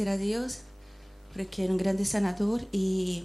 agradecer a Deus porque é um grande sanador e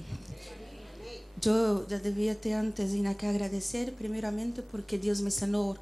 eu já devia ter antes vir aqui agradecer primeiramente porque Deus me sanou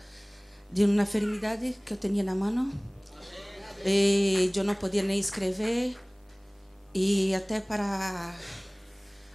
de uma enfermidade que eu tinha na mão. E eu não podia nem escrever e até para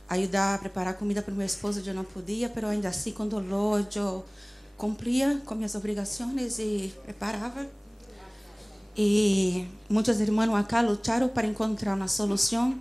ajudar a preparar comida para o meu esposo eu não podia, mas ainda assim com dolor eu cumpria com minhas obrigações e preparava. E muitos irmãos acá lutaram para encontrar uma solução.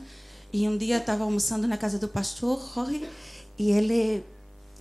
E um dia estava almoçando na casa do pastor Jorge e ele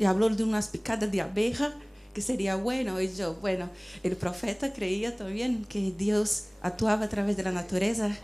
falou de umas picadas de abeja que seria bueno. E eu, bueno, o profeta creía também que Deus atuava através da natureza.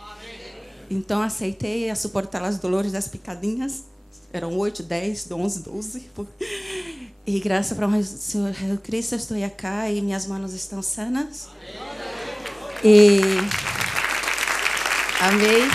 Então aceitei a suportar os dolores das picadinhas. Eram 8, 10, 11, 12. E graças para o Senhor Jesus Cristo estou aqui e minhas mãos estão sanas. E amém.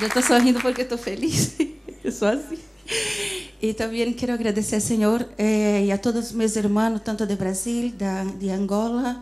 Eu estou sorrindo porque estou feliz. Eu sou assim. E também quero agradecer ao Senhor eh, e a todos os meus irmãos, tanto de Brasil, da, de Angola,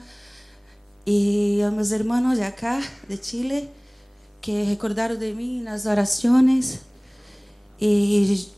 e a meus irmãos de acá, de Chile, que recordaram de mim nas orações. E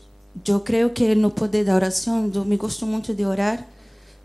eu creio que no poder da oração, eu me gosto muito de orar.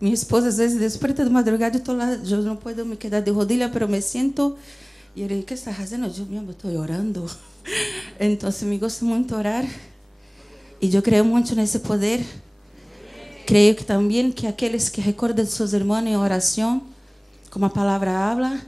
Minha esposa às vezes desperta de madrugada e estou lá, eu não posso me quedar de rodilha, mas me sinto. E ele, o que está fazendo? Eu mesmo estou orando. Então, me gosto muito de orar. E eu creio muito nesse poder. Creio que também que aqueles que recordam de seus irmãos em oração, como a palavra habla,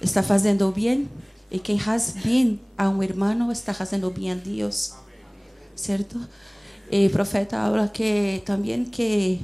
está fazendo bem. E quem faz bem a um irmão está fazendo bem a Deus. ¿Cierto? E o profeta habla que também que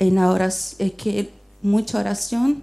en la oración, eh, que mucha oración,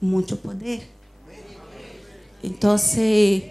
mucho poder. Entonces,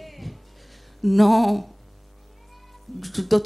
no, estou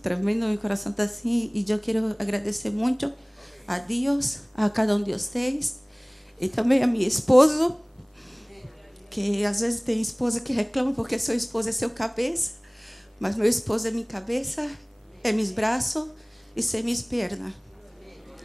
tremendo, meu coração está assim, e eu quero agradecer muito a Deus, a cada um de vocês, e também a meu esposo, que às vezes tem esposa que reclama porque seu esposo é seu cabeça, mas meu esposo é minha cabeça, é meus braços e é minhas pernas.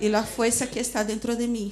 E a força que está dentro de mim.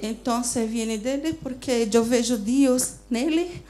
Então, vem dele porque eu vejo Deus nele.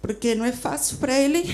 Porque não é fácil para ele,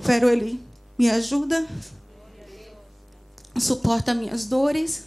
mas ele me ajuda, suporta minhas dores.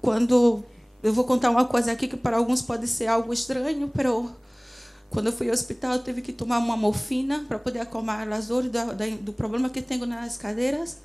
Quando eu vou contar uma coisa aqui que para alguns pode ser algo estranho, mas quando eu fui ao hospital, eu tive que tomar uma morfina para poder acalmar as dores do, do problema que tenho nas cadeiras.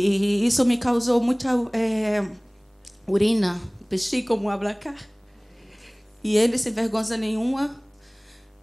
E isso me causou muita é, urina, peixi como ablacar. E ele, sem vergonha nenhuma,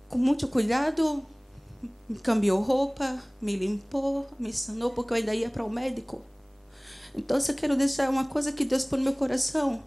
com muito cuidado, me cambiou roupa, me limpou, me sanou, porque eu ainda ia para o médico. Então, eu quero deixar uma coisa que Deus pôs no meu coração.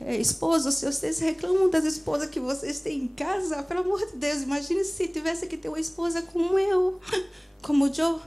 É, esposos, se vocês reclamam das esposas que vocês têm em casa, pelo amor de Deus, imagine se tivesse que ter uma esposa como eu, como eu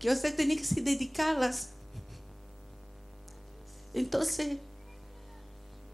que você tem que se dedicá-las. Então,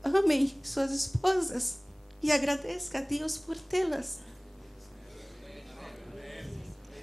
amem suas esposas e agradeça a Deus por tê-las.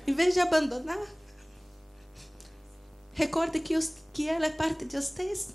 Em vez de abandonar, recorde que, os, que ela é parte de vocês.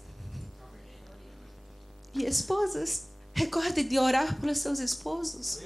E esposas, recorde de orar pelos seus esposos.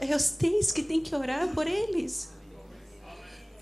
É vocês que têm que orar por eles.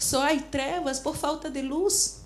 Só há trevas por falta de luz.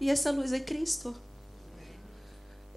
E essa luz é Cristo.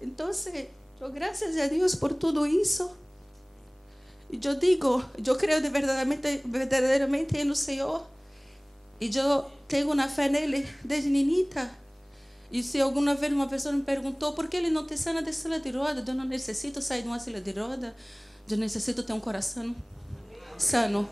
Então, graças a Deus por tudo isso. E eu digo, eu creio de verdadeiramente, verdadeiramente no Senhor. E eu tenho uma fé nele desde nenita. E se alguma vez uma pessoa me perguntou por que ele não te sana de sila de roda, eu não necessito sair de uma sila de roda, eu necessito ter um coração sano.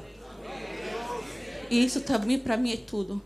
E isso também para mim é tudo.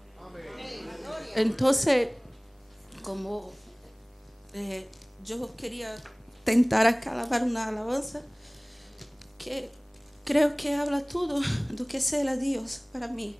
Então, como eu queria tentar acabar uma alabança que creio que habla tudo do que ser a Deus para mim.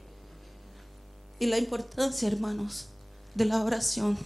E a importância, hermanos, de la oração.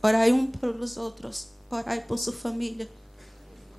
Orai um pelos outros. Orai por sua família.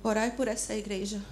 Orai por essa igreja.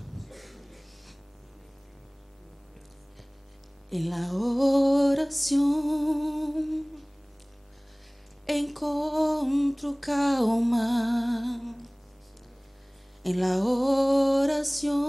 En la oración encontro calma. En la oración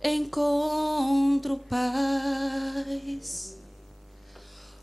encontro paz.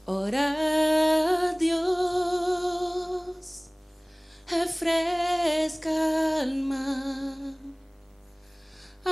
Ora Dios, refresca alma.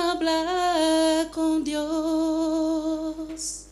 Hablar con Dios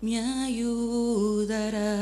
me ayudará.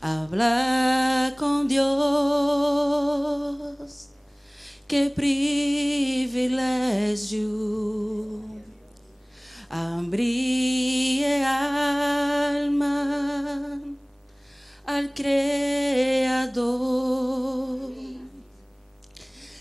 Hablar con Dios, qué privilegio. Abrir alma al Creador.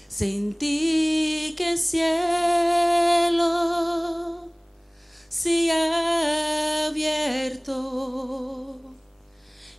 Sentí que el cielo se ha abierto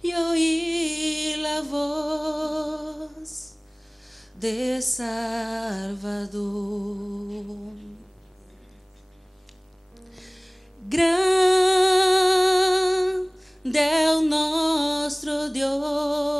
y oí la voz de Salvador. Grande é o nosso Deus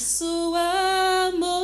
de seu amor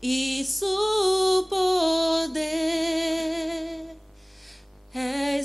e seu poder é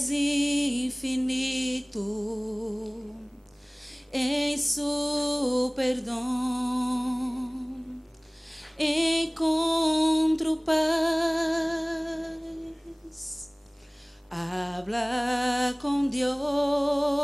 infinito. Em seu perdão encontro paz. Habla con Dios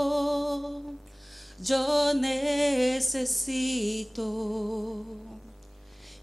yo necesito.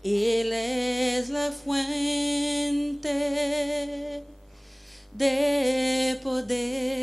Él es la fuente de poder.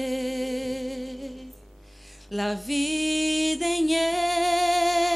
La vida en él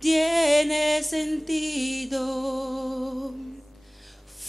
tiene sentido,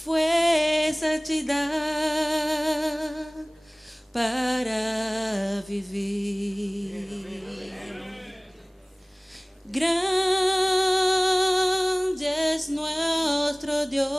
fuerza te da para vivir. Grande es nuestro Dios.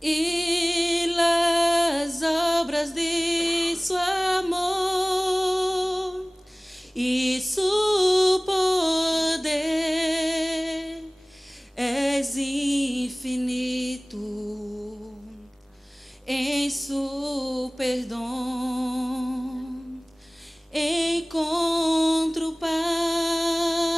Y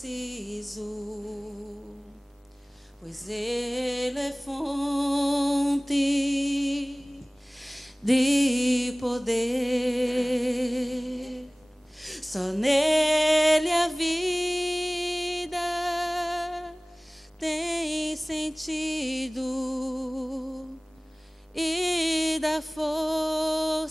preciso, pois Ele é fonte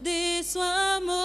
de seu amor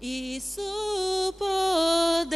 e seu poder.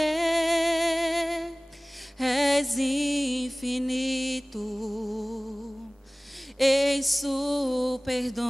És infinito em seu perdão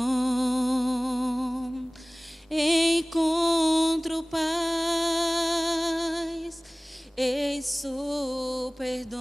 encontro paz em seu perdão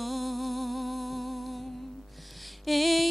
encontro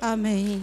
amém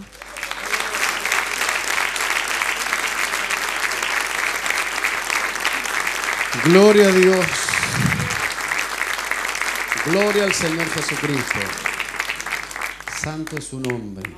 Gloria a Dios. Gloria al Señor Jesucristo. Santo es su nombre.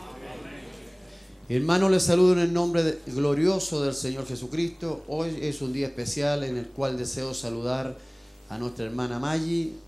Hermano, les saludo en el nombre glorioso del Señor Jesucristo. Hoy es un día especial en el cual deseo saludar a nuestra hermana Maggi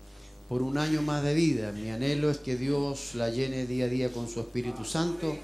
por un año más de vida. Mi anhelo es que Dios la llene día a día con su Espíritu Santo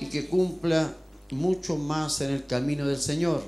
y que cumpla mucho más en el camino del Señor.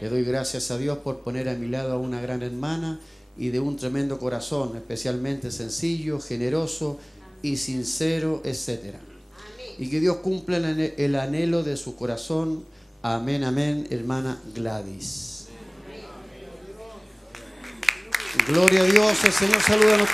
Le doy gracias a Dios por poner a mi lado a una gran hermana y de un tremendo corazón, especialmente sencillo, generoso y sincero, etcétera. Y que Dios cumpla el anhelo de su corazón. Amén, amén, hermana Gladys. Gloria a Dios, el Señor saluda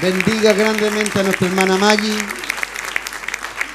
Bendiga grandemente a nuestra hermana Maggi.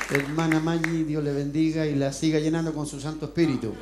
Hermana Maggi, Dios le bendiga y la siga llenando con su Santo Espíritu.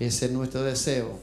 Ese es nuestro deseo.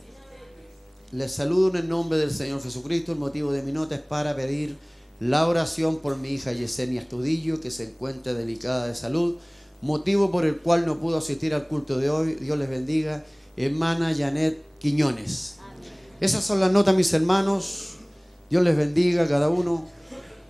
Les saludo en el nombre del Señor Jesucristo. El motivo de mi nota es para pedir la oración por mi hija Yesenia Estudillo, que se encuentra delicada de salud. Motivo por el cual no pudo asistir al culto de hoy. Dios les bendiga. Hermana Janet Quiñones. Esas son las notas, mis hermanos. Dios les bendiga a cada uno.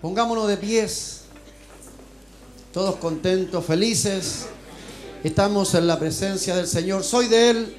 Pongámonos de pies. Todos contentos, felices. Estamos en la presencia del Señor. Soy de Él.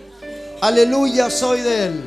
Aleluya, soy de Él.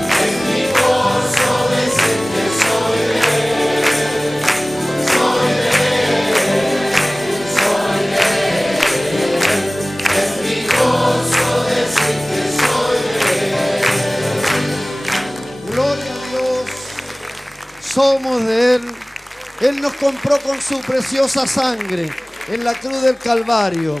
Compró con su preciosa sangre en la cruz del Calvario.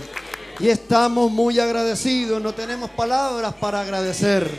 Y estamos muy agradecidos, no tenemos palabras para agradecer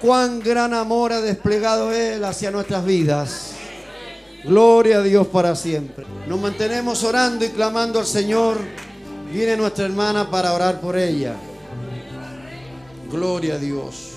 cuán gran amor ha desplegado Él hacia nuestras vidas. Gloria a Dios para siempre. Nos mantenemos orando y clamando al Señor. Viene nuestra hermana para orar por ella. Gloria a Dios.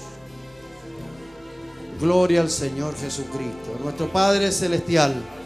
Gloria al Señor Jesucristo, nuestro Padre Celestial.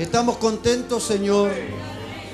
Estamos contentos, Señor.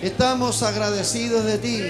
Estamos agradecidos de ti.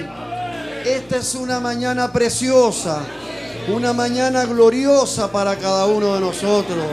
Esta es una mañana preciosa, una mañana gloriosa para cada uno de nosotros.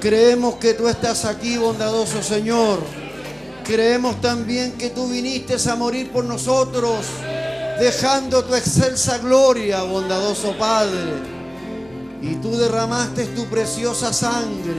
Creemos que tú estás aquí, bondadoso Señor. Creemos también que tú viniste a morir por nosotros, dejando tu excelsa gloria, bondadoso Padre. Y tú derramaste tu preciosa sangre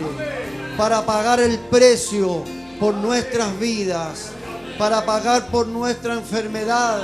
para pagar el precio por nuestras vidas, para pagar por nuestra enfermedad,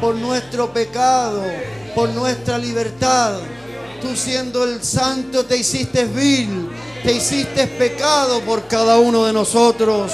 por nuestro pecado, por nuestra libertad. Tú siendo el santo te hiciste vil, te hiciste pecado por cada uno de nosotros.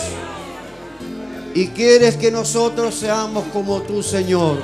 Y quieres que nosotros seamos como tú, Señor.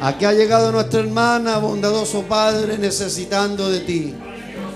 Aquí ha llegado nuestra hermana, bondadoso Padre, necesitando de ti.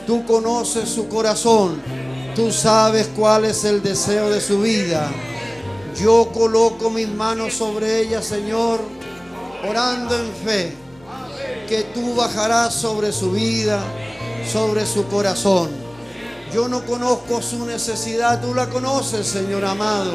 Tú conoces su corazón. Tú sabes cuál es el deseo de su vida. Yo coloco mis manos sobre ella, Señor, orando en fe, que tú bajarás sobre su vida, sobre su corazón. Yo no conozco su necesidad, tú la conoces, Señor amado.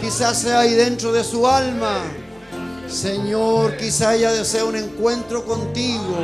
Quizás sea ahí dentro de su alma. Señor, quizá ella desea un encuentro contigo.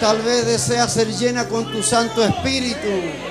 Tal vez desea ser llena con tu Santo Espíritu.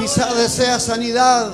Quizá desea sanidad.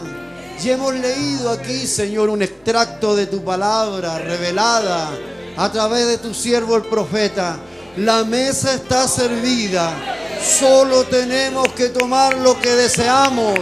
Y hemos leído aquí, Señor, un extracto de tu palabra revelada a través de tu siervo el profeta. La mesa está servida. Solo tenemos que tomar lo que deseamos.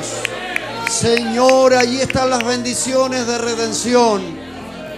Señor, allí están las bendiciones de redención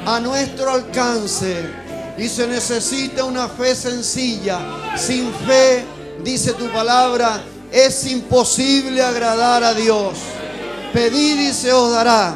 a nuestro alcance. Y se necesita una fe sencilla. Sin fe, dice tu palabra, es imposible agradar a Dios. Pedid y se os dará.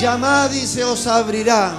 Llamad y se os abrirá.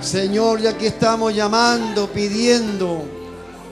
Señor, ya aquí estamos llamando, pidiendo,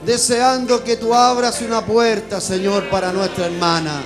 deseando que tú abras una puerta, Señor, para nuestra hermana.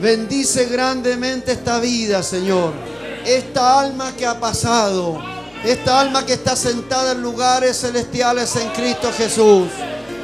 Bendice grandemente esta vida, Señor. Esta alma que ha pasado, esta alma que está sentada en lugares celestiales en Cristo Jesús.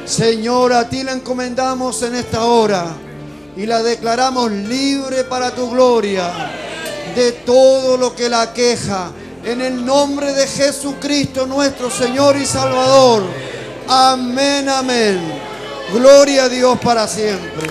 Señor, a ti la encomendamos en esta hora y la declaramos libre para tu gloria de todo lo que la queja. En el nombre de Jesucristo, nuestro Señor y Salvador. Amén, amén. Gloria a Dios para siempre.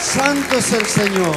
Santo es el Señor.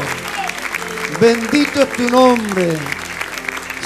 Bendito es tu nombre.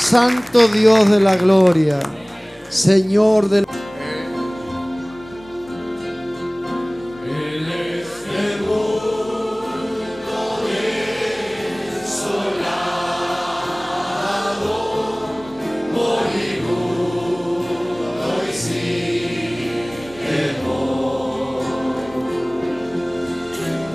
Santo Dios de la gloria. Señor de la...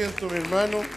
asiento, mi hermano.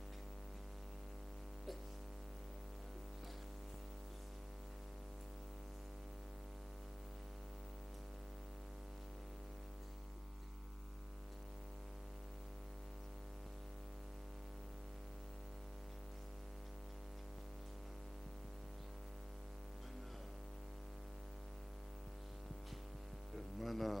Hermana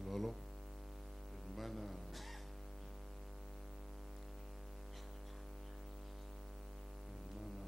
Alolo, hermana hermana,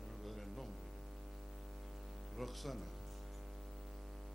no me el nombre, Roxana,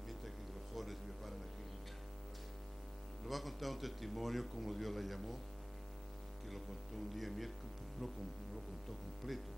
viste que los jóvenes me paran aquí. Le va a contar un testimonio como Dios la llamó, que lo contó un día miércoles, no lo contó completo,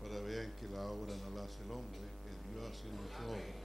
para vean que la obra no la hace el hombre, es Dios haciendo su obra.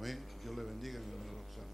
Amén. Dios le bendiga, mi hermana Roxana.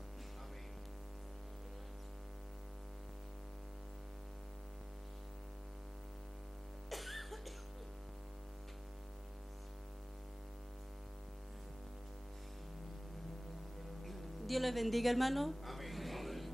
Dios les bendiga, hermano.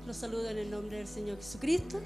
Los saludo en el nombre del Señor Jesucristo.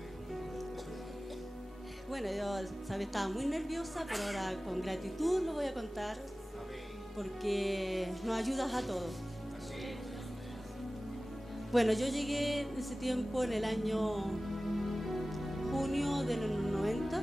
Bueno, yo sabe, estaba muy nerviosa, pero ahora con gratitud lo voy a contar porque nos ayudas a todos. Bueno, yo llegué en ese tiempo en el año junio de los 90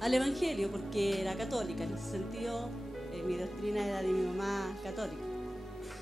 al Evangelio, porque era católica, en ese sentido eh, mi doctrina era de mi mamá católica.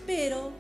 Pero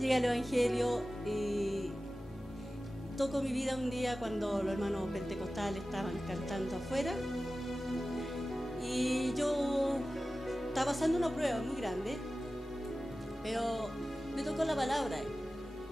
llegué al Evangelio y tocó mi vida un día cuando los hermanos pentecostales estaban cantando afuera y yo estaba pasando una prueba muy grande, pero tocó la palabra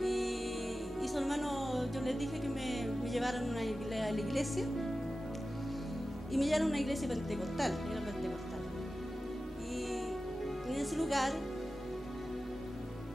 y, y su hermano, yo les dije que me, me llevaran a, una a la iglesia y me llevaron a una iglesia pentecostal. Y en ese lugar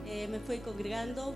eh, me fui congregando,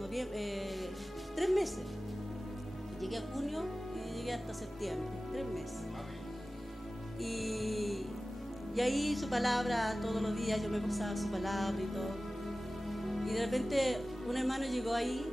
noviem- eh, tres meses. Llegué a junio y llegué hasta septiembre, tres meses. Y, y ahí su palabra, todos los días yo me pasaba su palabra y todo. De repente un hermano llegó ahí,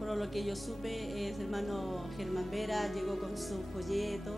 por lo que yo supe, es hermano Germán Vera, llegó con su folleto.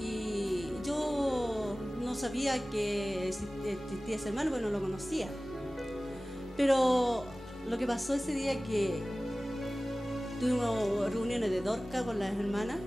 Y yo no sabía que existía ese hermano, porque no lo conocía. Pero lo que pasó ese día que tuvimos reuniones de Dorca con las hermanas,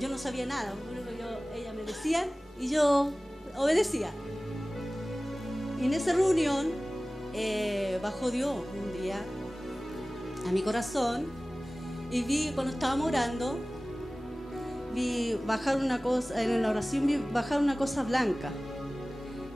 yo no sabía nada, yo- ellas me decían y yo obedecía. Y en esa reunión eh, bajó Dios un día a mi corazón y vi cuando estábamos orando, vi bajar una cosa, en la oración vi bajar una cosa blanca.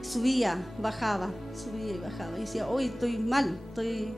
Subía, bajaba, subía y bajaba. Y decía, hoy estoy mal, estoy...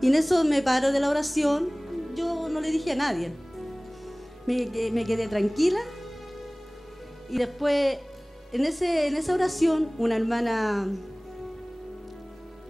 Y en eso me paro de la oración, yo no le dije a nadie. Me, me quedé tranquila y después en, ese, en esa oración una hermana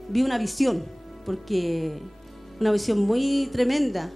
vi una visión, porque una visión muy tremenda.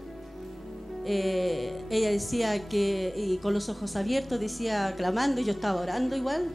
Eh, ella decía que, y con los ojos abiertos, decía clamando, y yo estaba orando igual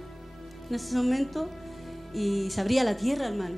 en ese momento, y se abría la tierra, hermano,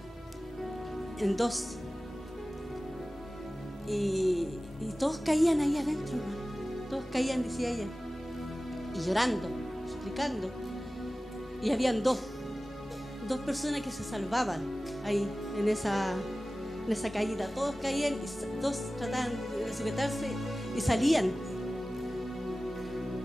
en dos. Y, y todos caían ahí adentro, hermano. Todos caían, decía ella, y llorando, suplicando. Y habían dos, dos personas que se salvaban ahí, en esa, en esa caída. Todos caían y dos trataban de sujetarse y salían.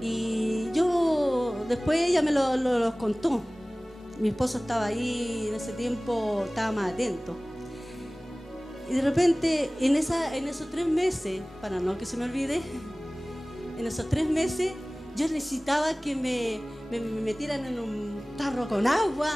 Y yo, después ella me lo, contó. Mi esposo estaba ahí, en ese tiempo estaba más atento. Y de repente, en, esa, en esos tres meses, para no que se me olvide, en esos tres meses yo necesitaba que me, me metieran en un tarro con agua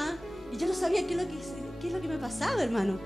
y yo no sabía qué es lo que, qué es lo que me pasaba, hermano.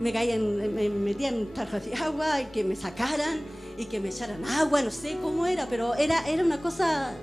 Me caían, me metían en un tarro de agua y que me sacaran y que me echaran agua, no sé cómo era, pero era, era una cosa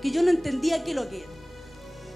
que yo no entendía qué es lo que era.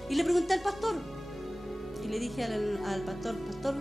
Y le pregunté al pastor, y le dije al, pastor, pastor,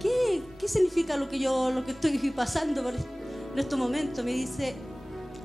¿qué, ¿qué significa lo que yo lo que estoy pasando en estos momentos? Me dice,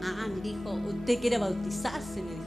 ah, me dijo, usted quiere bautizarse, me dijo.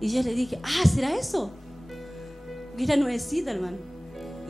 Y yo le dije, ah, ¿será eso? Era nuevecita, hermano.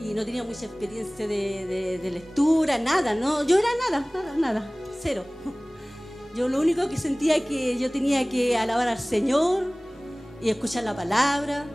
Y no tenía mucha experiencia de, de- de lectura, nada, ¿no? Yo era nada, nada, nada, cero. Yo lo único que sentía es que yo tenía que alabar al Señor y escuchar la palabra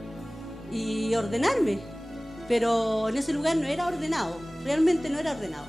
y ordenarme. Pero en ese lugar no era ordenado, realmente no era ordenado.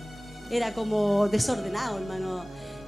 Era como desordenado, hermano.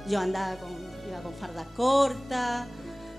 Yo andaba con, iba con fardas cortas,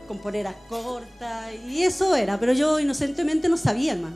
con poleras cortas, y eso era, pero yo inocentemente no sabía, hermano.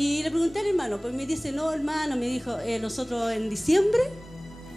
Y le pregunté al hermano, pues me dice, no, hermano, me dijo, eh, nosotros en diciembre,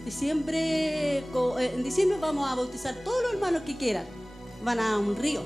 diciembre, eh, en diciembre vamos a bautizar todos los hermanos que quieran, van a un río.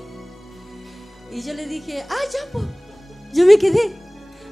Y yo le dije, ah, ya, pues, yo me quedé,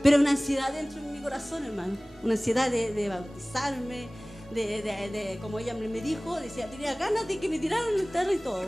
pero una ansiedad dentro de mi corazón, hermano, una ansiedad de, bautizarme, de, como ella me dijo, decía, tenía ganas de que me tiraran el terreno y todo.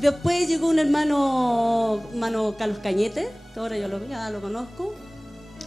Después llegó un hermano, hermano Carlos Cañete, que ahora yo lo, ya lo conozco,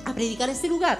a predicar ese lugar.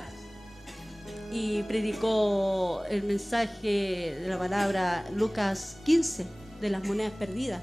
Y predicó el mensaje de la palabra Lucas 15, de las monedas perdidas.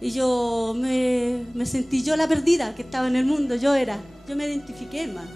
Y yo me, me sentí yo la perdida que estaba en el mundo, yo era, yo me identifiqué, hermano.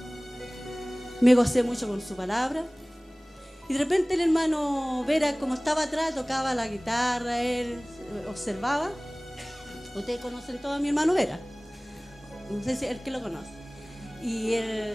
Me gocé mucho con su palabra. Y de repente el hermano Vera, como estaba atrás, tocaba la guitarra, él observaba. Ustedes conocen todo a mi hermano Vera. No sé si el que lo conoce. Y él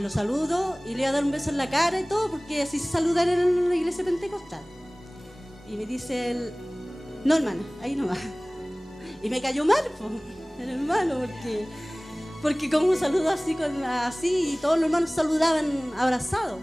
lo saludo y le iba a dar un beso en la cara y todo, porque así se saludan en la iglesia pentecostal. Y me dice él, no hermana, ahí no va. Y me cayó mal, po, el hermano, porque, porque como un saludo así, con, así, y todos los hermanos saludaban abrazados.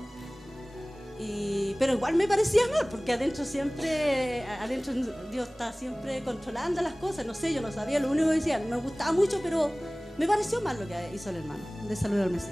Pero igual me parecía mal, porque adentro siempre, adentro Dios está siempre controlando las cosas, no sé, yo no sabía, lo único que decía, me gustaba mucho, pero me pareció mal lo que hizo el hermano, de saludarme así.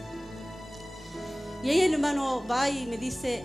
Y ahí el hermano va y me dice,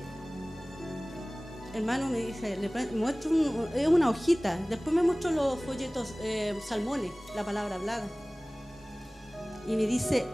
hermano me dice, le muestro es una hojita, después me muestro los folletos eh, salmones, la palabra hablada. Y me dice,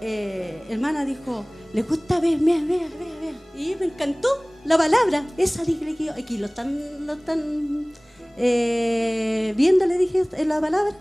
eh, hermana dijo, le gusta ver, vea, vea, vea. Y me encantó la palabra, esa dije que aquí lo están, lo están eh, viendo, le dije en la palabra.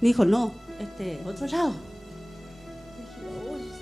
Me dijo, no, este, otro lado.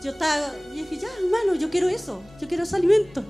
Yo estaba, y dije, ya, hermano, yo quiero eso, yo quiero ese alimento.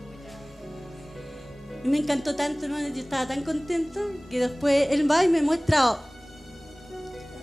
Y me encantó tanto, hermano, yo estaba tan contento que después él va y me muestra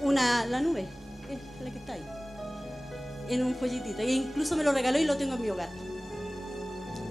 una, la nube, es la que está ahí, en un folletito. E incluso me lo regaló y lo tengo en mi hogar.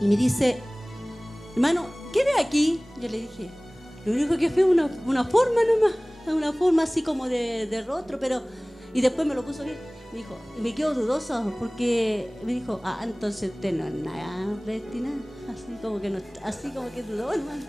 Y me dice, hermano, ¿qué ve aquí? Yo le dije, lo único que fue una, una forma nomás, una forma así como de, de rostro, pero... Y después me lo puso bien. Me dijo, y me quedo dudoso porque me dijo, ah, entonces usted no es nada predestinado. Así como que no, así como que dudó, hermano.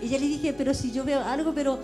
Y yo le dije, pero si yo veo algo, pero...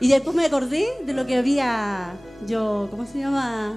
Y después me acordé de lo que había yo, ¿cómo se llama?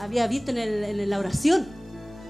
Había visto en, el- en la oración.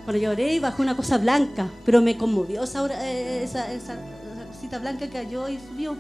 Cuando yo oré y bajó una cosa blanca, pero me conmovió esa, ora- eh, esa, esa- esa cosita blanca que cayó y subió.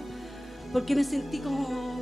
Porque me sentí como...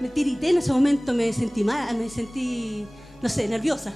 Me tirité en ese momento, me sentí mal, me sentí, no sé, nerviosa.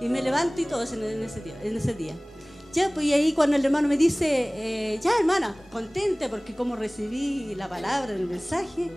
Y me levanto y todo en ese día. En ese día. Ya, pues y ahí cuando el hermano me dice, eh, ya hermana, contente porque como recibí la palabra, el mensaje,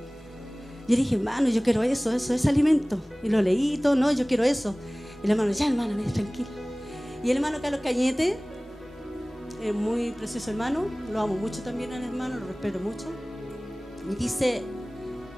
yo dije, hermano, yo quiero eso, eso, ese alimento. Y lo leí y todo, no, yo quiero eso. Y el hermano, ya hermana, me tranquila. Y el hermano Carlos Cañete, muy precioso hermano, lo amo mucho también al hermano, lo respeto mucho. Me dice,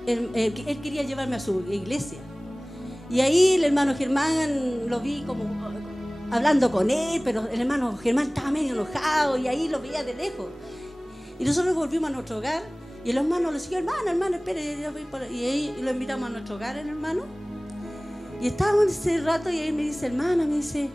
él, él- quería llevarme a su iglesia. Y ahí el hermano Germán lo vi como hablando con él, pero el hermano Germán estaba medio enojado y ahí lo veía de lejos. Y nosotros volvimos a nuestro hogar y el hermano le decía, hermano, hermano, espere, yo voy por ahí". y ahí lo invitamos a nuestro hogar, el hermano. Y estábamos ese rato y él me dice, hermana, me dice,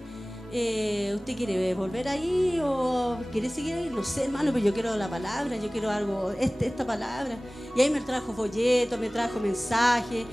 eh, ¿usted quiere volver ahí o quiere seguir ahí? No sé, hermano, pero yo quiero la palabra, yo quiero algo, este, esta palabra. Y ahí me trajo folletos, me trajo mensajes,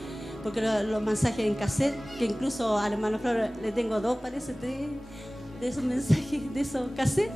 porque lo- los mensajes en cassette, que incluso al hermano Flor le tengo dos, parece, de esos mensajes, de esos cassettes.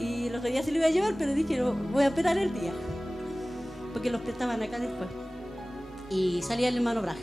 Y los otro día se lo iba a llevar, pero dije, no, voy a esperar el día, porque los prestaban acá después. Y salía el hermano Braja.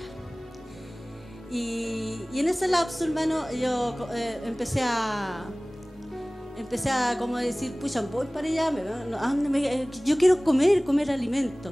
Y, en ese lapso, hermano, yo eh, empecé a empecé a como decir, pucha, voy para allá, ¿a me- eh, yo quiero comer, comer alimento.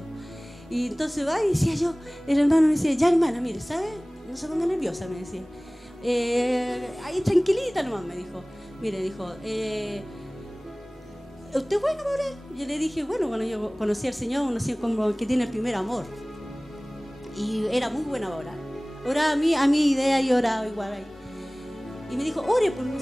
Y entonces va y decía yo, el hermano me decía, ya hermana, mire, ¿sabe? No se ponga nerviosa, me decía. Eh, ahí tranquilita nomás, me dijo. Mire, dijo, eh, ¿usted bueno para? Yo le dije, bueno, cuando yo conocí al Señor, uno como que tiene el primer amor. Y era muy buena para orar. Oraba a mí, a mi idea y oraba igual ahí. Y me dijo, ore mí.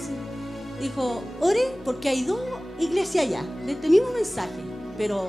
Dijo, ore porque hay dos iglesias allá, de este mismo mensaje, pero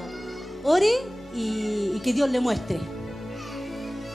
ore y, que Dios le muestre.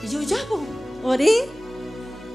Y yo, ya, pues, oré.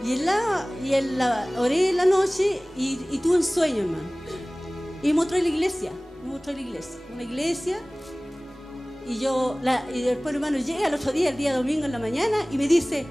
Y en la, y en la, oré la noche y, y tuve un sueño, hermano. Y me mostró la iglesia, me mostró la iglesia. Una iglesia. Y yo, la, y después, hermano, llega el otro día, el día domingo en la mañana, y me dice,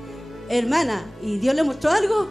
hermana, ¿y Dios le mostró algo?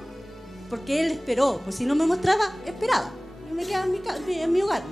Porque él esperó, pues si no me mostraba, esperaba. Y me quedaba en mi, en hogar.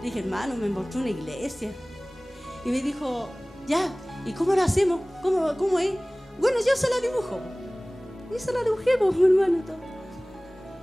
Le dije, hermano, me mostró una iglesia. Y me dijo, ya, ¿y cómo lo hacemos? ¿Cómo, cómo es? Bueno, yo se la dibujo. Y se la dibujé, pues, hermano. Todo.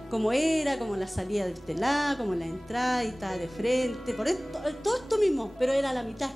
Como era, como la salida del telá, como la entrada y estaba de frente, por esto, todo esto mismo, pero era la mitad.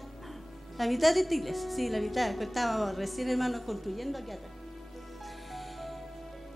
La mitad de esta iglesia, sí, la mitad. Estábamos recién, hermanos, construyendo aquí atrás.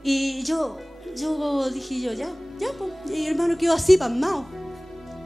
Y yo, yo dije yo, ya, ya, pues. Y el hermano quedó así, pasmado.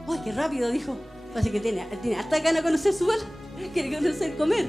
¡Ay, qué rápido! Dijo. Parece que tiene, tiene hasta ganas de conocer su bala. Quiere conocer comer.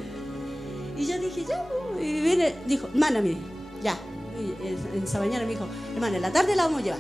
Y yo dije, ya, pues. Y viene, dijo, hermana, mire, ya. Y esa mañana me dijo, hermana, en la tarde la vamos a llevar.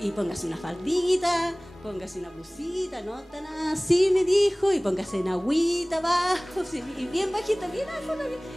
Y póngase una faldita, póngase una blusita, no tan así, me dijo, y póngase una agüita abajo, y bien bajita, bien.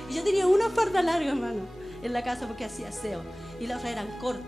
Y yo tenía una farda larga, hermano, en la casa porque hacía aseo, y las otras eran cortas.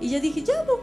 Y yo dije, ya, pues,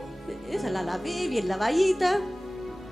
esa la lavé, bien lavadita,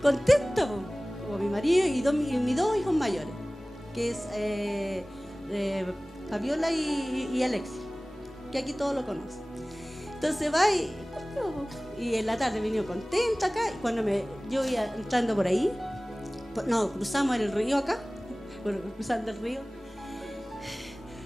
contenta, pues, como mi marido y, mis dos hijos mayores, que es eh, eh, Fabiola y, y Alexia, que aquí todos lo conocen. Entonces va y, y en la tarde vino contenta acá, y cuando me, yo iba entrando por ahí, pues, no, cruzamos el río acá, bueno, cruzando el río,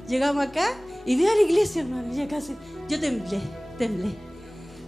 llegamos acá y veo a la iglesia, hermano, ya casi, yo temblé, temblé,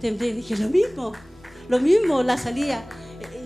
temblé, dije lo mismo, lo mismo, la salía.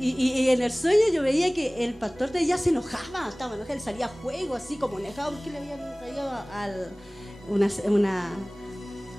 Y, y- y en el sueño yo veía que el pastor de allá se enojaba, estaba enojado, él salía a juego, así como enojado, porque le habían traído al, una, una,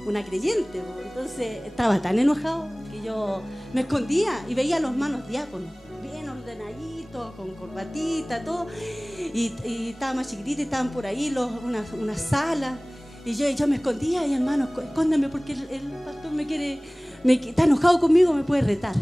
una creyente. Entonces estaba tan enojado que yo me escondía y veía a los manos diáconos, bien ordenaditos, con corbatita, todo. Y, y estaba más chiquitita, y estaban por ahí los, unas una salas. Y yo, yo me escondía y hermano, escó- escóndame porque el, pastor me quiere, me, está enojado conmigo, me puede retar.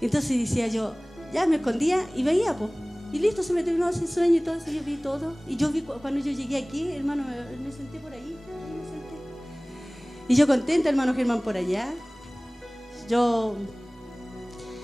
Entonces decía yo, ya me escondía y veía, pues. Y listo, se me terminó ese sueño y todo eso, yo vi todo. Y yo vi cu- cuando yo llegué aquí, hermano, me, me senté por ahí, me senté. Y yo contenta, hermano Germán, por allá. Yo,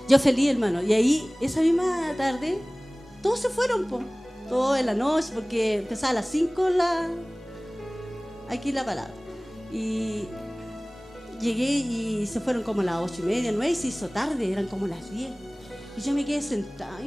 yo feliz, hermano. Y ahí, esa misma tarde, todos se fueron. Todos en la noche, porque empezaba a las 5 la... aquí la palabra. Y llegué y se fueron como las ocho y media, nueve, se hizo tarde, eran como las 10. Y yo me quedé sentada.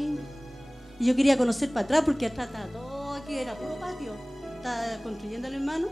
Y yo quería conocer para atrás porque atrás estaba todo aquí, era puro patio. Estaba construyendo el hermano.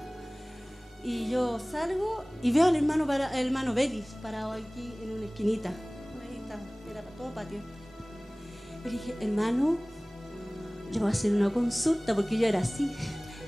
Y yo salgo y veo al hermano, para, el hermano Belis parado aquí en una esquinita. Ahí está, era todo patio. Y dije, hermano, yo voy a hacer una consulta porque yo era así,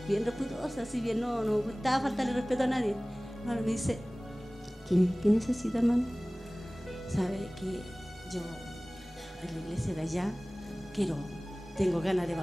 bien respetuosa, así bien, no, no gustaba faltarle respeto a nadie. Hermano me dice, ¿qué, qué necesita, hermano? Sabe que yo en la iglesia de allá quiero, tengo ganas de,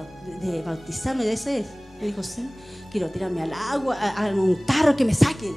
de bautizarme, de eso es. Me dijo, sí, quiero tirarme al agua, a, a un tarro que me saquen.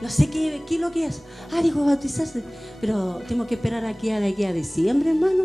No sé qué, qué es lo que es. Ah, dijo bautizarse. Pero tengo que esperar aquí a, aquí a diciembre, hermano.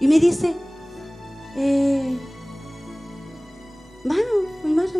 Y me dice, eh, Mano, hermano,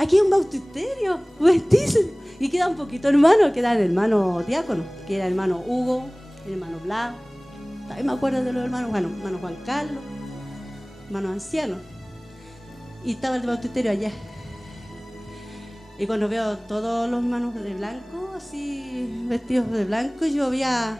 aquí hay un bautisterio, bautice. Y queda un poquito hermano, queda el hermano diácono, queda el hermano Hugo, el hermano Blas, también me acuerdo de los hermanos, bueno, hermano Juan Carlos, hermano anciano. Y estaba el bautisterio allá. Y cuando veo todos los hermanos de blanco, así vestidos de blanco, yo había,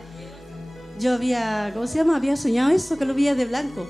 yo había, ¿cómo se llama? Había soñado eso, que lo veía de blanco.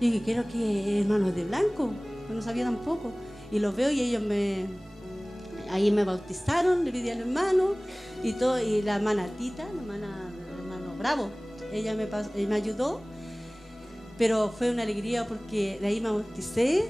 Y dije, quiero que hermanos de blanco, no sabía tampoco. Y los veo y ellos me, ahí me bautizaron, le pedí al hermano y todo, y la hermana Tita, la hermana del hermano Bravo, ella me, pas- eh, me ayudó, pero fue una alegría porque ahí me bauticé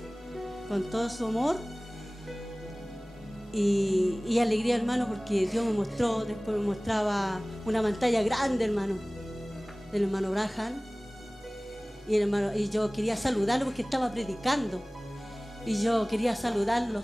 con todo su amor y, alegría, hermano, porque Dios me mostró, después me mostraba una pantalla grande, hermano, del hermano Braham. Y, el hermano, y yo quería saludarlo porque estaba predicando. Y yo quería saludarlo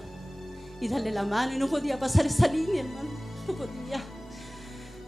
y darle la mano y no podía pasar esa línea, hermano. No podía.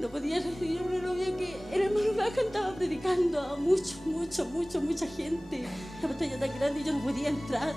No podía recibirme, no veía que el hermano Braham estaba predicando a mucho, mucho, mucho, mucha gente. La pantalla tan grande y yo no podía entrar.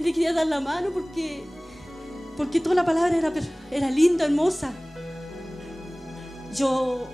Y le quería dar la mano porque porque toda la palabra era, era linda, hermosa. Yo,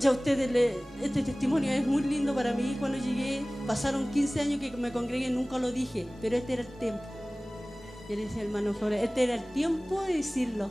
ya ustedes, este testimonio es muy lindo para mí. Cuando llegué, pasaron 15 años que me congregué, nunca lo dije, pero este era el tiempo. Y le decía hermano Flores, este era el tiempo de decirlo.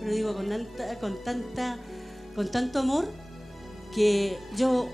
Pero digo con tanta, con tanta, con tanto amor que yo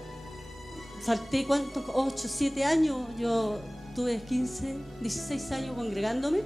falté cuántos, 8, 7 años, yo tuve 15, 16 años congregándome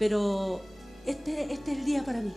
pero este, este es el día para mí.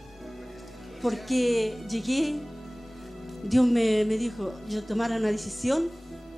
Porque llegué, Dios me, me dijo, yo tomara una decisión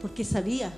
porque sabía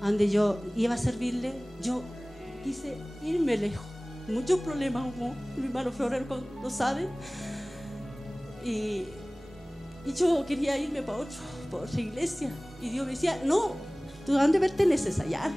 donde yo iba a servirle. Yo quise irme lejos. Muchos problemas hubo, mi hermano Florero lo sabe. Y, y yo quería irme para, otro, para otra iglesia. Y Dios me decía, no, tú dónde perteneces allá.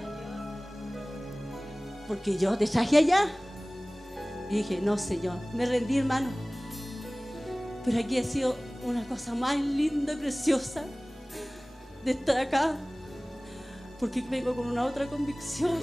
Porque yo te traje allá. Y dije, no, Señor, me rendí, hermano. Pero aquí ha sido una cosa más linda y preciosa de estar acá. Porque vengo con una otra convicción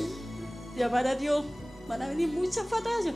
de amar a Dios. Van a venir muchas batallas.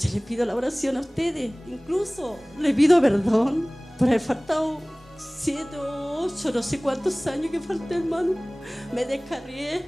Yo les pido la oración a ustedes. Incluso les pido perdón por haber faltado siete o ocho, no sé cuántos años que falté, hermano. Me descarrié.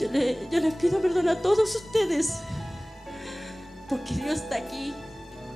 Yo, yo les pido perdón a todos ustedes porque Dios está aquí,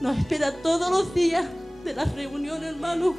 nos espera todos los días de las reuniones, hermano.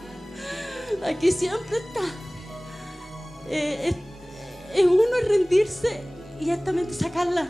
Aquí siempre está. Eh, es, es uno rendirse y esta mente sacarla.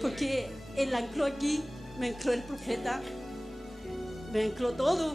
Porque Él ancló aquí, me ancló el profeta, me ancló todo.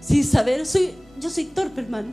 Sin saber, soy, yo soy torpe, hermano.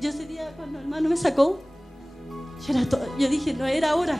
Yo ese día cuando el hermano me sacó, yo, era to- yo dije, no era ahora.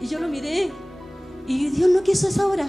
Y yo lo miré y Dios no quiso esa hora.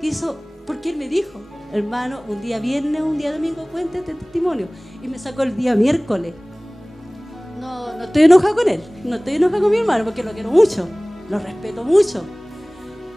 Quiso, porque Él me dijo, hermano, un día viernes, un día domingo, cuente este testimonio. Y me sacó el día miércoles. No, no estoy enojada con Él, no estoy enojada con mi hermano porque lo quiero mucho, lo respeto mucho.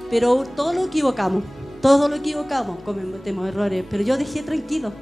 Pero todo lo equivocamos, todo lo equivocamos, cometemos errores. Pero yo dejé tranquilo.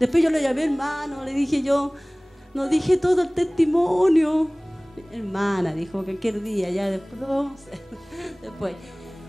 Después yo lo llamé hermano, le dije yo, no dije todo el testimonio. Hermana, dijo cualquier día, ya después. Después.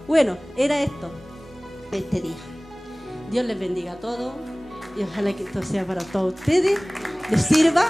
Bueno, era esto, este día. Dios les bendiga a todos y ojalá que esto sea para todos ustedes, les sirva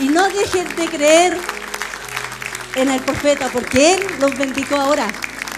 y no dejen de creer en el profeta porque Él los bendijo ahora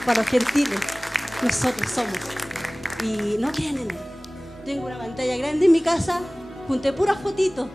para los gentiles. Nosotros somos. Y no crean en Él. Tengo una pantalla grande en mi casa, junté puras fotitos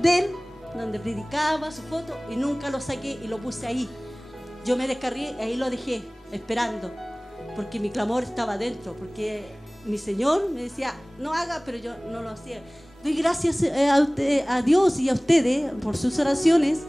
de Él, donde predicaba su foto y nunca lo saqué y lo puse ahí. Yo me descargué y ahí lo dejé, esperando, porque mi clamor estaba dentro, porque mi Señor me decía, no haga, pero yo no lo hacía. Doy gracias eh, a, a Dios y a ustedes por sus oraciones,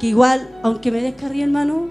que igual, aunque me descargué, hermano,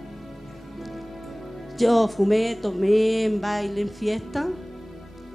yo fumé, tomé, en baile, en fiesta,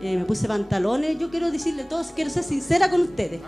eh, me puse pantalones, yo quiero decirle todo, quiero ser sincera con ustedes.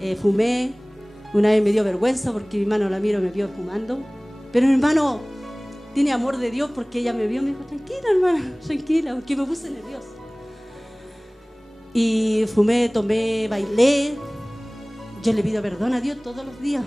Eh, fumé, una vez me dio vergüenza porque mi hermano la miro me vio fumando, pero mi hermano tiene amor de Dios porque ella me vio me dijo, tranquila hermana, tranquila, porque me puse nerviosa. Y fumé, tomé, bailé. Yo le pido perdón a Dios todos los días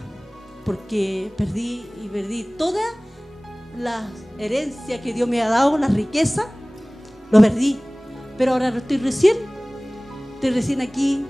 porque perdí y perdí toda la herencia que Dios me ha dado, la riqueza, lo perdí. Pero ahora estoy recién, estoy recién aquí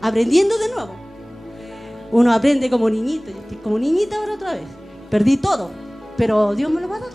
aprendiendo de nuevo. Uno aprende como niñito, yo estoy como niñita ahora otra vez. Perdí todo, pero Dios me lo va a dar.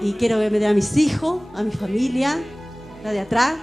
y quiero que a mis hijos, a mi familia, la de atrás,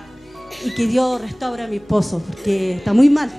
y que Dios restaure a mi esposo, porque está muy mal.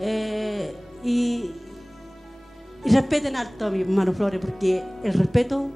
Eh, y, y respeten harto a mi hermano Flores, porque el respeto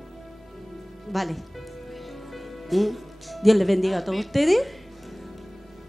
vale. ¿Mm? Dios les bendiga a todos ustedes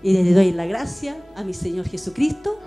y les doy la gracia a mi Señor Jesucristo,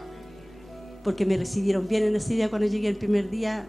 porque me recibieron bien en ese día cuando llegué el primer día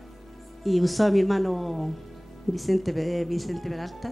y usó a mi hermano Vicente, Vicente Peralta.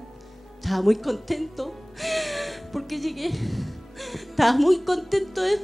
Estaba muy contento porque llegué. Estaba muy contento él.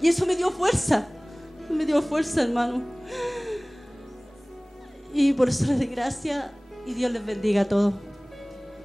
Y eso me dio fuerza. Me dio fuerza, hermano. Y por eso les doy gracias y Dios les bendiga a todos.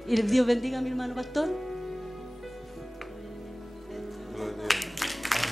Y Dios bendiga a mi hermano pastor.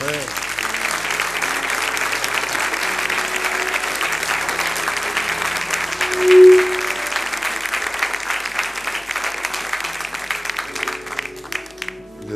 Le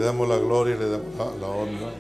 damos la gloria y le damos la, honra.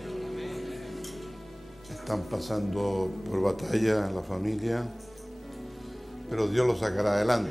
Están pasando por batalla en la familia, pero Dios los sacará adelante.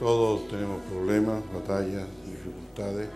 Todos tenemos problemas, batallas, dificultades,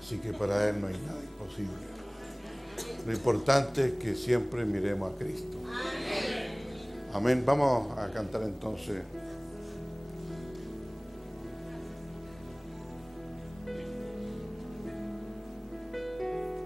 así que para Él no hay nada imposible. Lo importante es que siempre miremos a Cristo. Amén. Vamos a cantar entonces.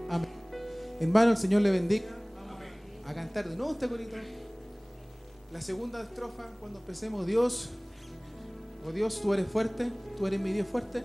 Amén. Hermano, el Señor le bendiga. A cantar de nuevo este corito. La segunda estrofa, cuando empecemos, Dios, oh Dios, tú eres fuerte, tú eres mi Dios fuerte.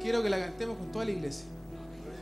Quiero que la cantemos con toda la iglesia.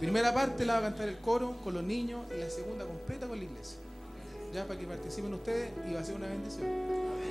Primera parte la va a cantar el coro con los niños y la segunda completa con la iglesia. Ya para que participen ustedes y va a ser una bendición.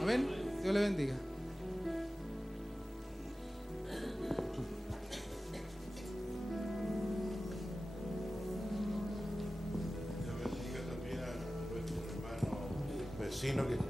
Amén. Dios le bendiga.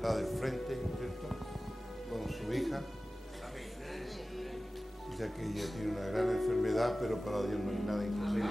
Está del frente, ¿cierto? Con su hija. Ya que ella tiene una gran enfermedad, pero para Dios no hay nada imposible.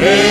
Hey.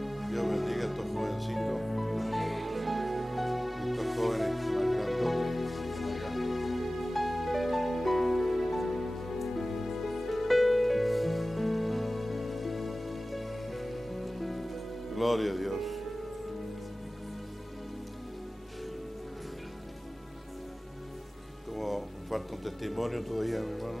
Todavía, mi hermano.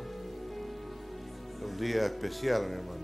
Un día especial, mi hermano.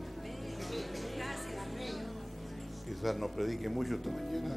Quizás no predique mucho esta mañana,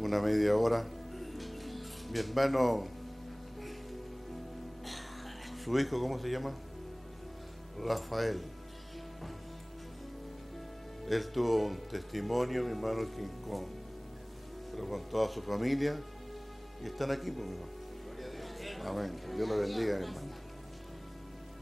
una media hora. Mi hermano, su hijo, ¿cómo se llama? Rafael. Él tuvo un testimonio, mi hermano, que con, pero con toda su familia. Y están aquí, pues, mi hermano. Amén. Dios lo bendiga, hermano.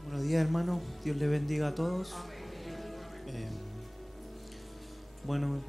Buenos días, hermano. Dios le bendiga a todos. Eh, bueno,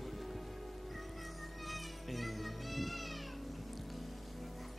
eh,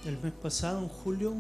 el mes pasado, en julio,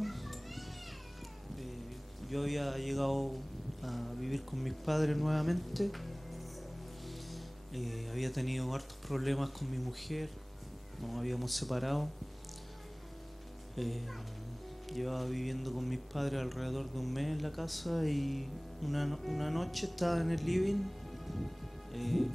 eh, yo había llegado a vivir con mis padres nuevamente. Había tenido hartos problemas con mi mujer, nos habíamos separado. Llevaba viviendo con mis padres alrededor de un mes en la casa y una, una noche estaba en el living, eh,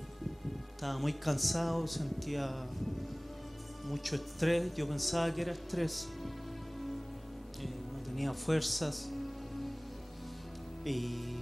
estaba muy cansado, sentía mucho estrés, yo pensaba que era estrés, eh, no tenía fuerzas y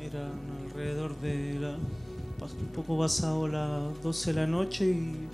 eran alrededor de la, un poco pasado las 12 de la noche y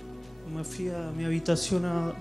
me fui a mi habitación a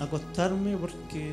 acostarme porque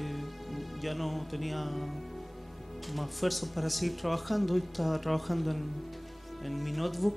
ya no tenía más fuerzas para seguir trabajando. Estaba trabajando en, en mi notebook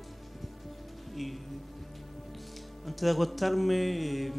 y antes de acostarme eh,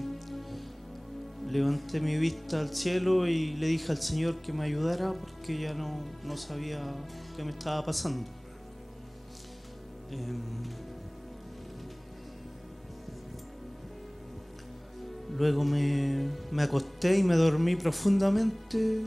levanté mi vista al cielo y le dije al Señor que me ayudara porque ya no, no sabía qué me estaba pasando. Em, Luego me, me acosté y me dormí profundamente.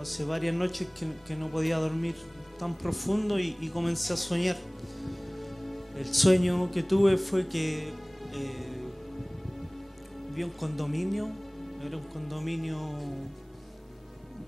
Hace, varias noches que, que no podía dormir tan profundo y, y comencé a soñar. El sueño que tuve fue que eh, vi un condominio, era un condominio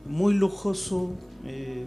muy lujoso, eh,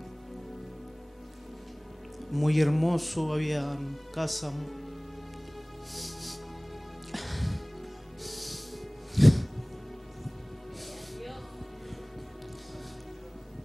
muy hermoso, había casas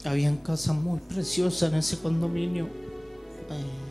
Habían casas muy preciosas en ese condominio. Eh,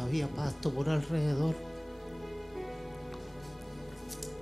había pasto por alrededor.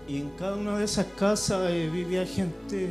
Y en cada una de esas casas eh, vivía gente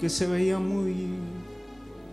que se veía muy,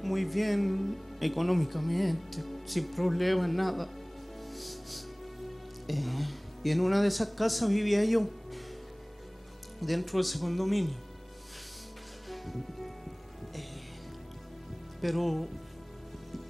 muy bien económicamente, sin problemas, nada. Eh, y en una de esas casas vivía yo, dentro de ese condominio. Pero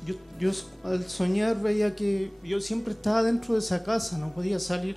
yo, yo al soñar veía que yo siempre estaba dentro de esa casa, no podía salir.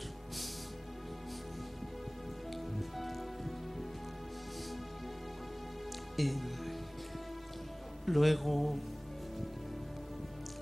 Eh, luego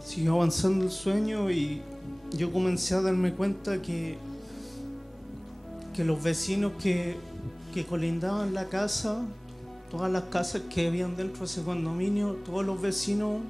siguió avanzando el sueño y yo comencé a darme cuenta que, que los vecinos que, que colindaban la casa todas las casas que habían dentro de ese condominio, todos los vecinos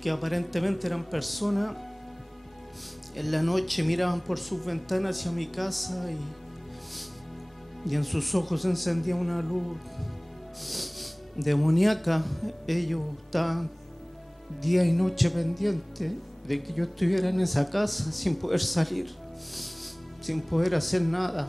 que aparentemente eran personas, en la noche miraban por sus ventanas hacia mi casa y, y en sus ojos se encendía una luz demoníaca. Ellos estaban día y noche pendientes de que yo estuviera en esa casa sin poder salir, sin poder hacer nada.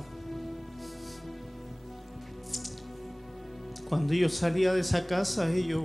Cuando yo salía de esa casa, ellos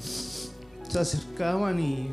se acercaban y,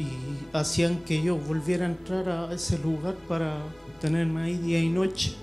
y hacían que yo volviera a entrar a ese lugar para tenerme ahí día y noche.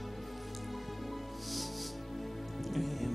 Eh,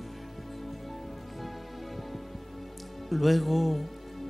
luego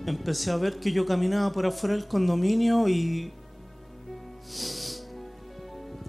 empecé a ver que yo caminaba por afuera del condominio y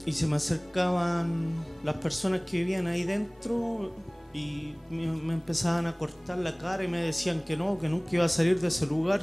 y se me acercaban las personas que vivían ahí dentro y me, empezaban a cortar la cara y me decían que no, que nunca iba a salir de ese lugar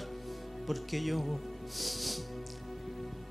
porque yo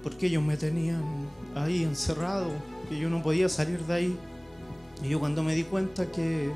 porque ellos me tenían ahí encerrado, que yo no podía salir de ahí. Y yo cuando me di cuenta que,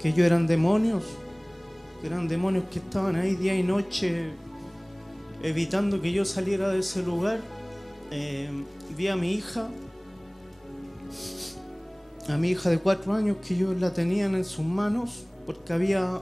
que ellos eran demonios, que eran demonios que estaban ahí día y noche evitando que yo saliera de ese lugar, eh, vi a mi hija, a mi hija de cuatro años que ellos la tenían en sus manos porque había,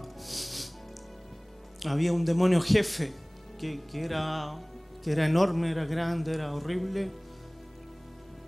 había un demonio jefe que, que era, que era enorme, era grande, era horrible.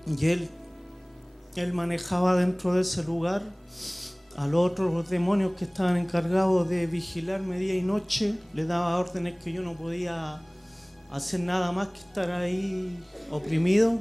Y él, él manejaba dentro de ese lugar a los otros demonios que estaban encargados de vigilarme día y noche. Le daba órdenes que yo no podía hacer nada más que estar ahí oprimido.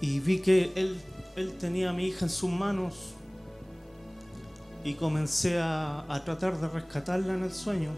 Y vi que él, él tenía a mi hija en sus manos y comencé a, a tratar de rescatarla en el sueño.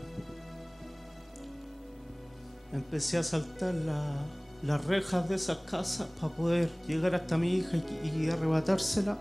Empecé a saltar la- las rejas de esas casas para poder llegar hasta mi hija y, arrebatársela.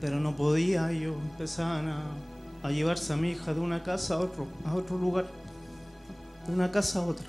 Pero no podía, ellos empezaban a, a llevarse a mi hija de una casa a otro, a otro lugar, de una casa a otra.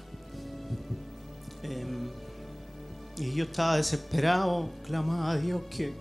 Y yo estaba desesperado, clamaba a Dios que,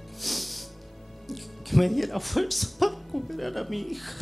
que me diera fuerza para recuperar a mi hija.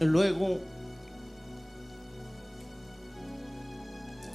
Luego,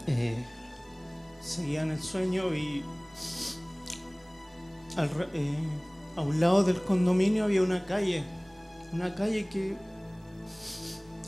eh, seguía en el sueño y al eh, a un lado del condominio había una calle, una calle que,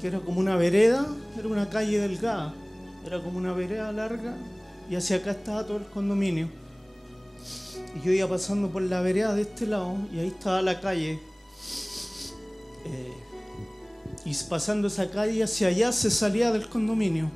que era como una vereda, era una calle delgada, era como una vereda larga y hacia acá estaba todo el condominio. Y yo iba pasando por la vereda de este lado y ahí estaba la calle. Eh, y pasando esa calle hacia allá se salía del condominio.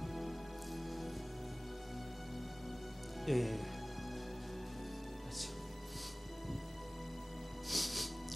Eh,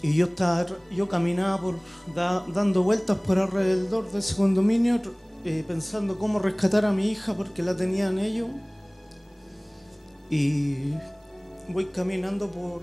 y yo estaba, yo caminaba por da- dando vueltas por alrededor de ese condominio, eh, pensando cómo rescatar a mi hija porque la tenían ellos. Y voy caminando por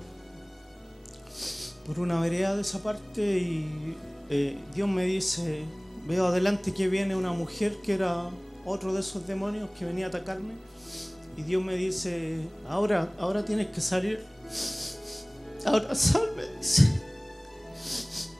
por una vereda de esa parte y eh, Dios me dice, veo adelante que viene una mujer que era otro de esos demonios que venía a atacarme y Dios me dice, ahora, ahora tienes que salir, ahora salve, dice.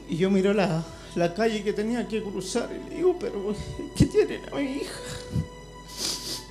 Y yo miro la, la calle que tenía que cruzar y le digo, pero ¿qué tienen a mi hija?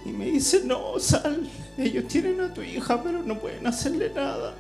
Y me dice, no, sal, ellos tienen a tu hija, pero no pueden hacerle nada.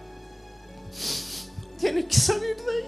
Tienes que salir de ahí.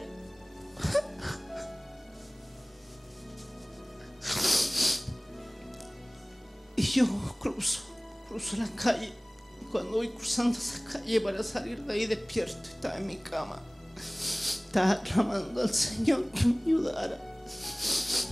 Y yo cruzo, cruzo la calle. Cuando voy cruzando esa calle para salir de ahí despierto, estaba en mi cama. Estaba clamando al Señor que me ayudara.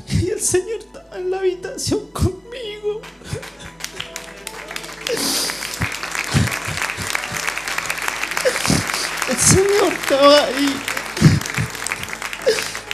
Y el Señor estaba en la habitación conmigo. El Señor estaba ahí.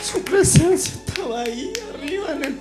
Su presencia estaba ahí arriba en el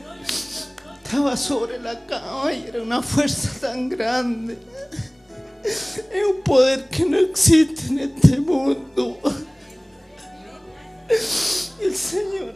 estaba sobre la cama y era una fuerza tan grande. Es un poder que no existe en este mundo. El Señor,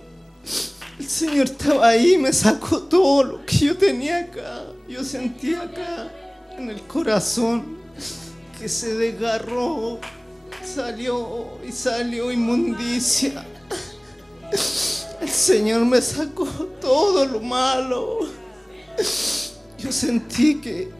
el Señor estaba ahí me sacó todo lo que yo tenía acá. Yo sentía acá en el corazón que se desgarró, salió y salió inmundicia. El Señor me sacó todo lo malo. Yo sentí que,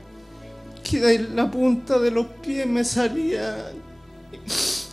que de la punta de los pies me salía,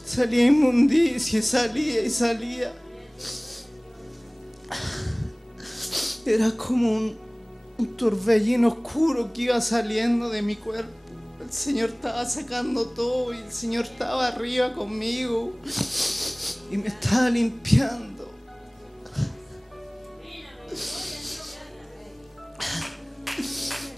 salía inmundicia, salía y salía. Era como un, un torbellino oscuro que iba saliendo de mi cuerpo. El Señor estaba sacando todo y el Señor estaba arriba conmigo y me estaba limpiando.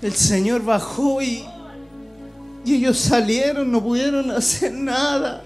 El Señor bajó y, y ellos salieron, no pudieron hacer nada.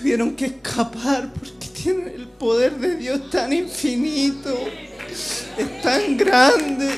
Tuvieron que escapar porque tienen el poder de Dios tan infinito, es tan grande.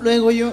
Luego yo,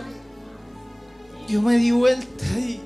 yo me di vuelta y,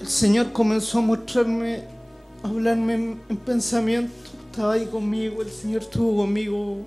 el Señor comenzó a mostrarme, a hablarme en, en pensamiento estaba ahí conmigo, el Señor estuvo conmigo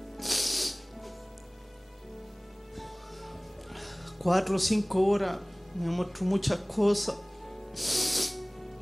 cuatro o cinco horas, me mostró muchas cosas.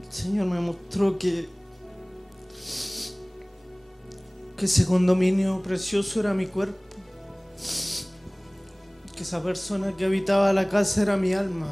El Señor me mostró que, que ese condominio precioso era mi cuerpo, que esa persona que habitaba la casa era mi alma.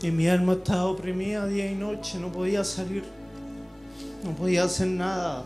Y mi alma estaba oprimida día y noche, no podía salir no podía hacer nada.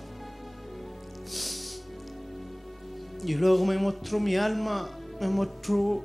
Y luego me mostró mi alma, me mostró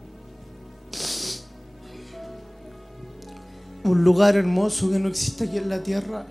un lugar hermoso que no existe aquí en la tierra,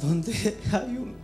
donde hay un,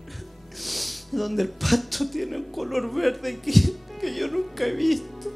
donde el pasto tiene un color verde que, que yo nunca he visto,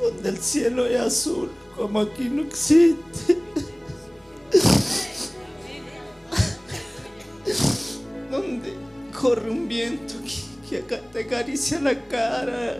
donde el cielo es azul como aquí no existe. Corre un viento que, acá te acaricia la cara.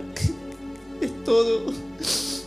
es todo, es,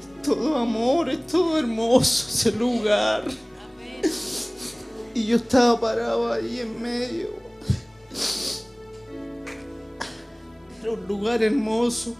es todo amor, es todo hermoso ese lugar. Y yo estaba parado ahí en medio. Era un lugar hermoso,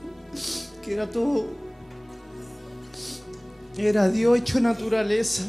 que era todo. Era Dios hecho naturaleza.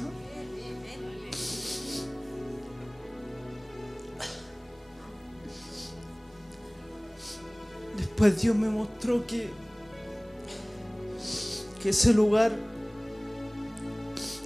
Después Dios me mostró que, que ese lugar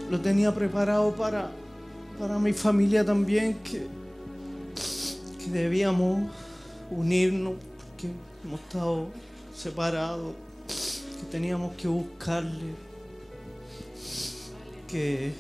lo tenía preparado para, para mi familia también, que, que debíamos unirnos, porque hemos estado separados, que teníamos que buscarle, que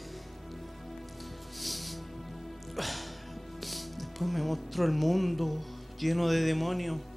después me mostró el mundo lleno de demonios.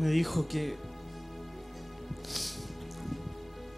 Me dijo que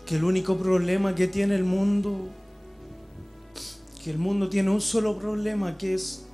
que el único problema que tiene el mundo que el mundo tiene un solo problema que es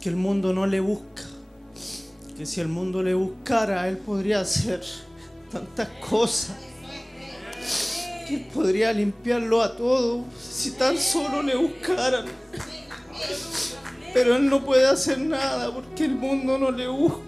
que el mundo no le busca que si el mundo le buscara él podría hacer tantas cosas que él podría limpiarlo a todo si tan solo le buscaran. Pero él no puede hacer nada porque el mundo no le busca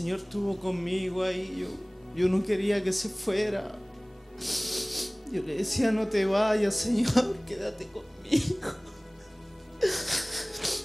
Señor estuvo conmigo ahí. Yo, yo no quería que se fuera. Yo le decía, no te vayas, Señor, quédate conmigo.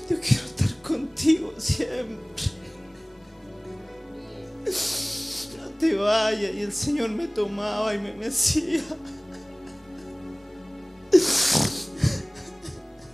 Yo quiero estar contigo siempre. No te vayas. Y el Señor me tomaba y me mecía.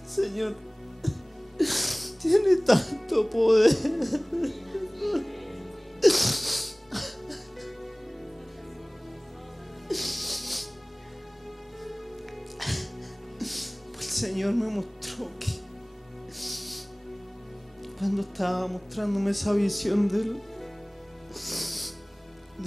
Señor, tiene tanto poder. Señor me mostró que cuando estaba mostrándome esa visión de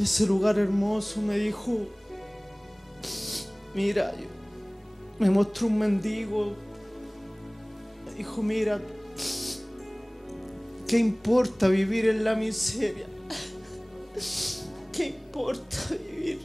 ese lugar hermoso, me dijo, mira, me mostró un mendigo, me dijo, mira, ¿qué importa vivir en la miseria? ¿Qué importa vivir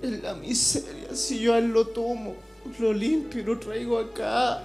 en la miseria si yo a él lo tomo, lo limpio y lo traigo acá?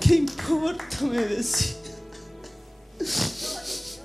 ¿Qué importa? Me decía.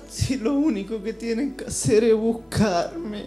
Si lo único que tienen que hacer es buscarme.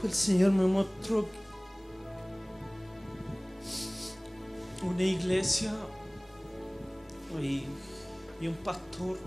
Pues el Señor me mostró una iglesia y, y un pastor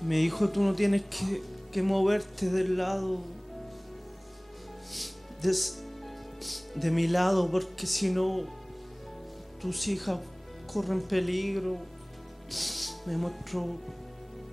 me dijo tú no tienes que, que moverte del lado de, de mi lado porque si no tus hijas corren peligro me mostró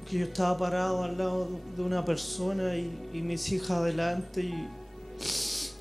que yo estaba parado al lado de una persona y, y mis hijas adelante y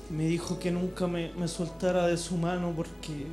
me dijo que nunca me, me soltara de su mano porque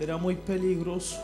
era muy peligroso.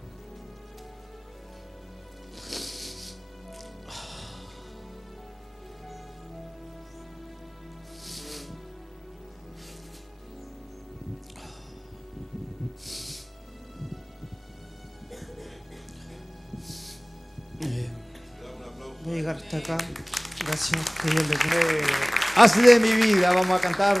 Haz de mi vida, vamos a cantar.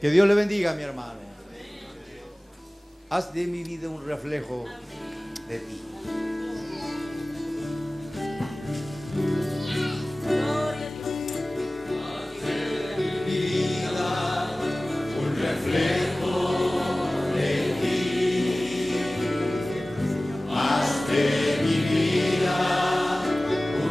Que Dios le bendiga, mi hermano. Haz de mi vida un reflejo de ti.